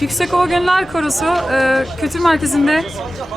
Yüksekova Gönüller Korosu e, Kültür Merkezi'nde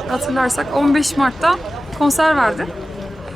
hatırlarsak 15 Mart'ta konser verdi.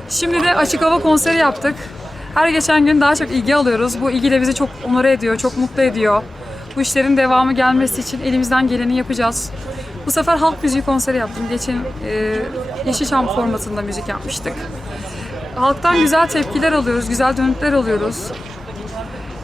Şimdi de açık hava konseri yaptık. Her geçen gün daha çok ilgi alıyoruz. Bu ilgi de bizi çok onore ediyor, çok mutlu ediyor. Bu işlerin devamı gelmesi için elimizden geleni yapacağız. Bu sefer halk müziği konseri yaptım. Geçen e, Yeşilçam formatında müzik yapmıştık. Halktan güzel tepkiler alıyoruz, güzel dönütler alıyoruz.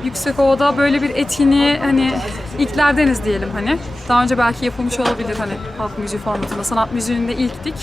Yüksekova'da böyle bir etkinliğe hani ilklerdeniz diyelim hani. Daha önce belki yapılmış olabilir hani halk müziği formatında. Sanat müziğinde ilktik.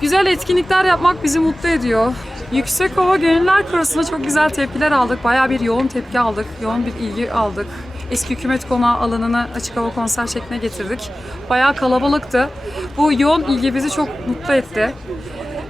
Güzel etkinlikler yapmak bizi mutlu ediyor. Yüksekova Gönüller Korosu'na çok güzel tepkiler aldık. Bayağı bir yoğun tepki aldık. Yoğun bir ilgi aldık. Eski hükümet konağı alanını açık hava konser şekline getirdik. Bayağı kalabalıktı. Bu yoğun ilgi bizi çok mutlu etti.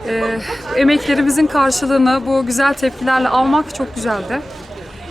Ee, emeklerimizin karşılığını bu güzel tepkilerle almak çok güzeldi.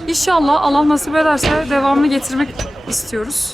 İnşallah Allah nasip ederse devamını getirmek istiyoruz.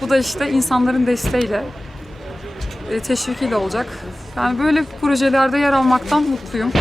Bu da işte insanların desteğiyle, e, teşvikiyle olacak. Yani böyle projelerde yer almaktan mutluyum.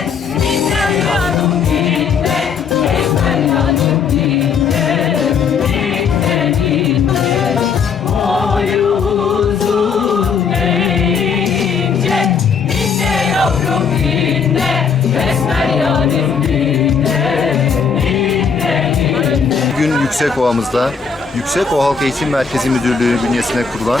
Yüksek Ova'mızda Yüksek Ova Halk Eğitim Merkezi Müdürlüğü bünyesine kurulan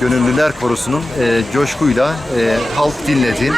Gönüllüler Korosu'nun e, coşkuyla e, halk dinledi.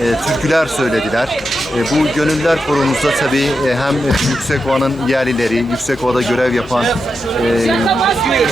E, türküler söylediler. E, bu Gönüllüler Koromuzda tabii e, hem Yüksek Ova'nın yerlileri, Yüksek Ova'da görev yapan e,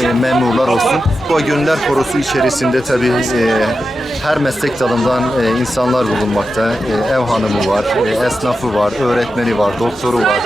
e, memurlar olsun. Bu Gönüllüler Korosu içerisinde tabii e, her meslek dalından e, insanlar bulunmakta. E, ev hanımı var, e, esnafı var, öğretmeni var, doktoru var,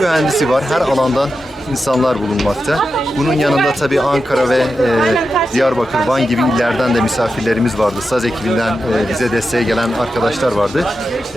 mühendisi var. Her alandan insanlar bulunmakta. Bunun yanında tabii Ankara ve e, Diyarbakır, Van gibi illerden de misafirlerimiz vardı. Saz ekibinden e, bize desteğe gelen arkadaşlar vardı.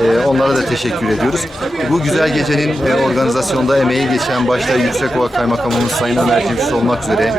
E, onlara da teşekkür ediyoruz. Bu güzel gecenin e, organizasyonda emeği geçen başta Yüksekova Kaymakamımız Sayın Ömer Cimşit olmak üzere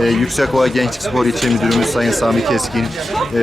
e, Yüksekova Gençlik Spor İlçe Müdürümüz Sayın Sami Keskin, e,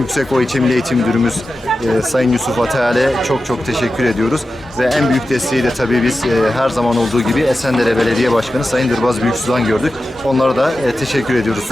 Yüksekova İlçe Milli Eğitim Müdürümüz e, Sayın Yusuf Atayal'e çok çok teşekkür ediyoruz. Ve en büyük desteği de tabii biz e, her zaman olduğu gibi Esendere Belediye Başkanı Sayın Dırbaz Büyüksu'dan gördük. Onlara da e, teşekkür ediyoruz.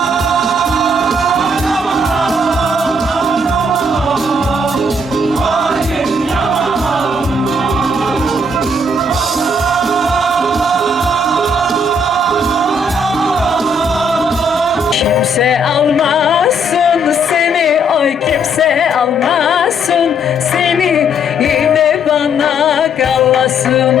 olsun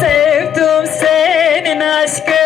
Sevdim senin aşkın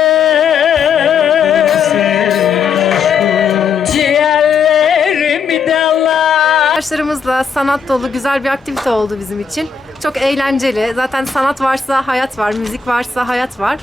Ciğerlerimi dallar Arkadaşlarımızla sanat dolu güzel bir aktivite oldu bizim için. Çok eğlenceli. Zaten sanat varsa hayat var, müzik varsa hayat var.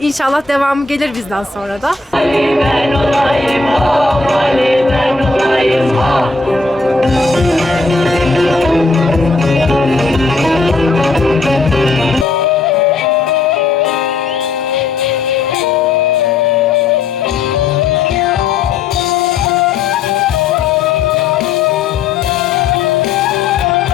İnşallah devamı gelir bizden sonra da. Ali ben olayım, oh, Ali ben olayım, oh.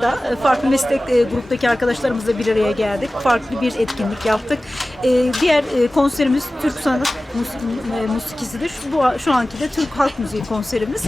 Da e, farklı meslek e, gruptaki arkadaşlarımızla bir araya geldik. Farklı bir etkinlik yaptık. E, Diğer konserimiz Türk sanat mus- musikisidir. Bu şu anki de Türk halk müziği konserimiz.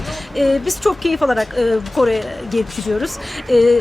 Biz çok keyif alarak Kore'ye getiriyoruz. E,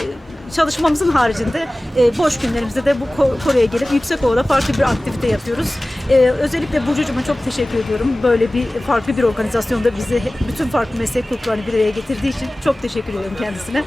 Çalışmamızın haricinde e, boş günlerimizde de bu Ko- Kore'ye gelip Yüksekova'da farklı bir aktivite yapıyoruz. E, özellikle Burcu'cuma çok teşekkür ediyorum. Böyle bir farklı bir organizasyonda bizi bütün farklı meslek gruplarını bir araya getirdiği için çok teşekkür ediyorum kendisine.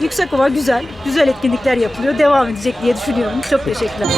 Yüksekova güzel, güzel etkinlikler yapılıyor. Devam edecek diye düşünüyorum. Çok teşekkürler.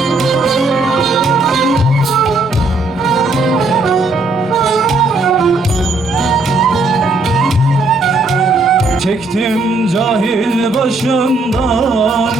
Çektim cahil başından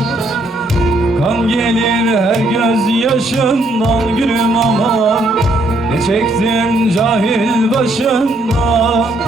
Kan gelir her göz yaşından Gülüm aman. Ne çektim cahil başından